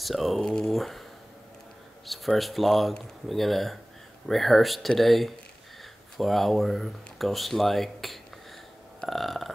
So, it's the first vlog. We're gonna rehearse today for our Ghostlike uh,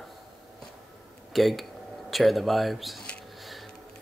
gig, Chur the Vibes.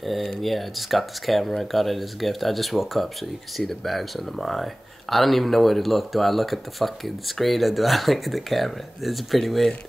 And yeah, I just got this camera, I got it as a gift. I just woke up so you can see the bags under my eye. I don't even know where to look. Do I look at the fucking screen or do I look at the camera? This is pretty weird.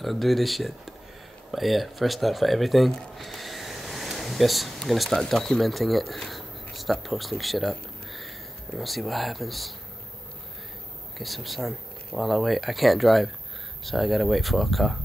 I don't do this shit. But yeah, first time for everything. I guess I'm gonna start documenting it, start posting shit up, and we'll see what happens. Get some sun while I wait. I can't drive, so I gotta wait for a car.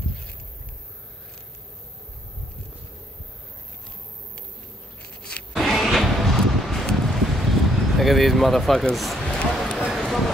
Look at these motherfuckers.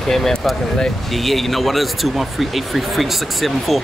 Came here fucking late. Yeah, yeah, you know what it is? 213-833-674.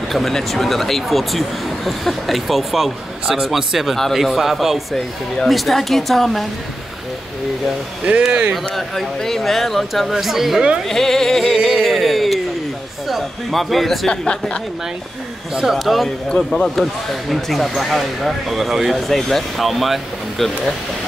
We're coming at you into the 842, 844, 617, I don't know what the fuck oh. he's 850. saying, to be honest. Mr. Guitar Man. There you go. Hey. Brother, how you been, man? Long time no see. Hey! My beard too. What's up, dog? Good, brother, good. What's up, bro? How are you, bro? Oh, good, how are you? How's Zayd, man? How am I? I'm good.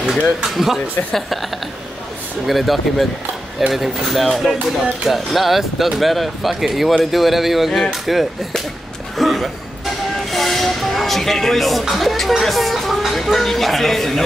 You good? I'm gonna document everything from now on. No, that doesn't matter. Fuck it. You wanna do whatever you wanna do, do it. She didn't know. Chris, when Brittany gets in.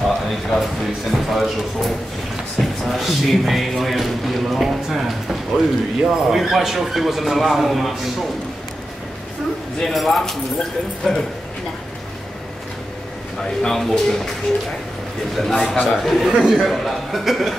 Uh, I need you guys to sanitize your soul. Shit, man, gonna have to be a long time. Oh, yeah. We ain't quite sure if there was an alarm on my control. Is there an alarm from the walk in? No, you can't walk in. No, you can't.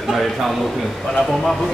no, you can't walk in. But up on my book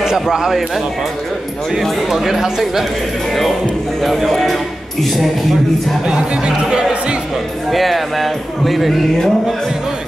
What's up, bro? How are you, man? Good. How are you? All good? How's things, man? Yeah, man. Leaving. Ah,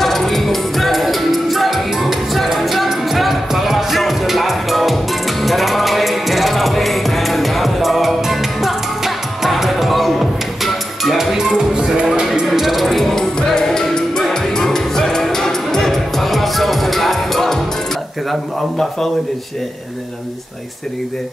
Cause I'm on my phone and shit, and then I'm just like sitting there.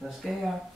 Let's go, y'all.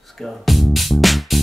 Let's go.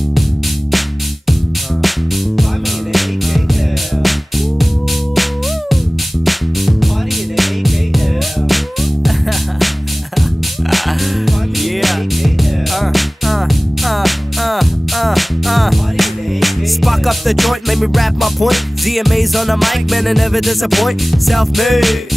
The joint, make me rap my point. ZMA's on the mic, man, I never disappoint. Self-made,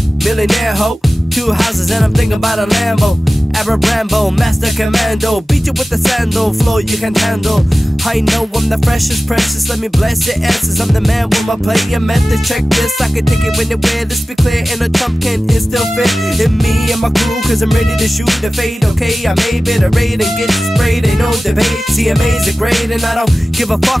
millionaire hoe. Two houses and I'm thinking about a Lambo. Arab Rambo, Master Commando. Beat you with the sandal, flow you can handle. I know I'm the freshest, precious. Let me bless your asses. I'm the man with my player method. Check this, I can take it when they wear. Let's be clear, and a Trump can it still fit in me and my crew. Cause I'm ready to shoot the fade, okay? I may be the raid and get sprayed, ain't no debate. ZMA's a great, and I don't give a fuck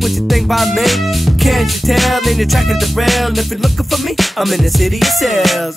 what you think about me. Can't you tell? In the track of the rail. If you're looking for me, I'm in the city of sales.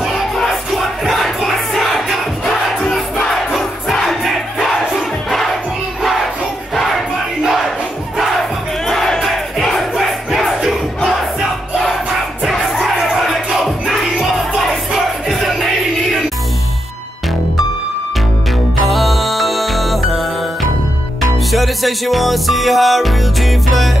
Shorty say she wanna see how real G flex.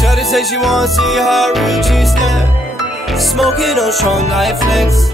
Shorty say she wanna see how real G step. Smoking on strong life flex.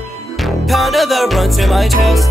Pound of the runs in my chest.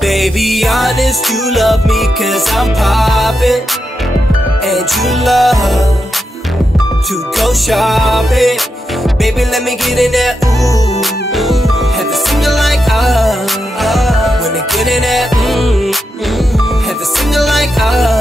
Baby, honest, you love me cause I'm poppin'. And you love to go shopping. Baby, let me get in there. Ooh, have to sing like ah. ah. When they get in there, sing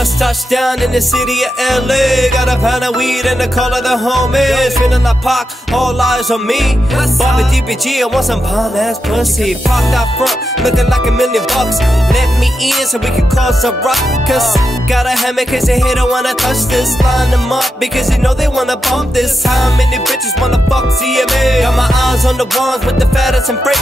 Just touched down in the city of LA. Got a pound of weed and the call of the homies. Feeling like Pac, all eyes on me. Bobby DPG, I want some bomb ass pussy. Parked out front, looking like a million bucks. Let me in so we can cause a ruckus. Got a hammer cause they hate, don't wanna touch this. Line them up because they know they wanna bump this. How many bitches wanna fuck ZMA? Got my eyes on the ones with the fattest and break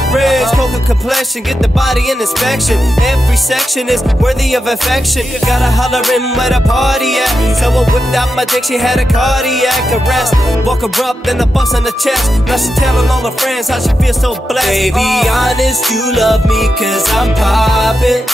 ribs. Coca complexion, get the body in inspection. Every section is worthy of affection. Gotta holler in where the party at. So I whipped out my dick, she had a cardiac arrest. Woke her up, then a bust on the chest. Now she telling all her friends how she feels so blessed. Baby, honest, you love me cause I'm poppin'.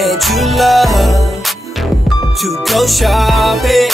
And you love to go shopping.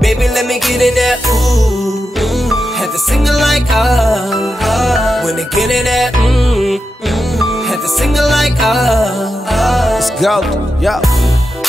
Baby, let me get in there. Ooh, mm, have to sing it like ah. ah. When they get in there, mm, mm, have to sing it like ah. ah. Let's go, yo.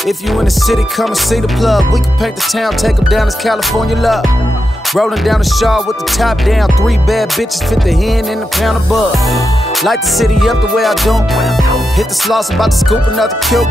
If you in the city, come and see the plug. We can paint the town, take them down as California love. Rolling down the shaw with the top down. Three bad bitches fit the hen in the pound above. Light the city up the way I don't. Hit the sloss, about to scoop another cube.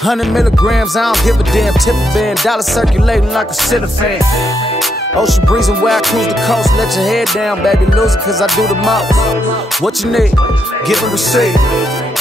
100 milligrams, I don't give a damn. Tip band, dollar circulating like a fan. Ocean breezing where I cruise the coast. Let your head down, baby, lose it, cause I do the most. What you need? Give and receive.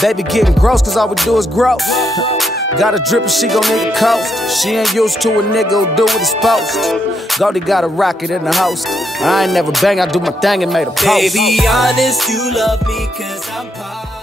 Baby getting gross, cause all we do is grow. Got a drip and she gon' need a coast. She ain't used to a nigga who do what he's supposed to. Got a rocket in the house. I ain't never bang, I do my thing and made a post. Baby, honest, you love me cause I'm poppin'.